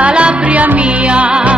Calabria mia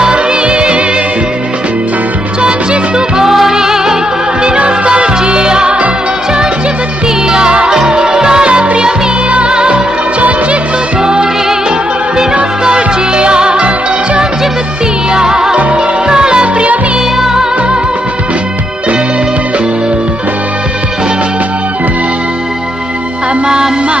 la mamma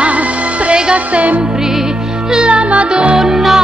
prega sempre la Madonna.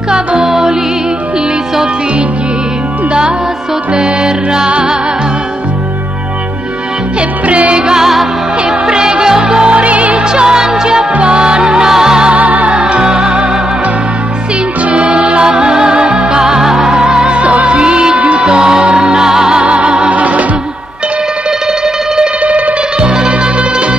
Cavoli li suoi figli da sotterra.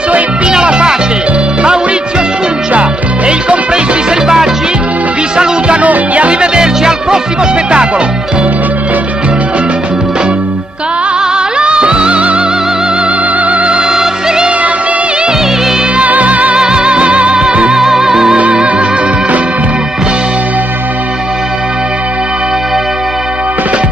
Aldo e Pina La Face, Maurizio Scuncia e il Compresi Selvaggi vi salutano e arrivederci al prossimo spettacolo.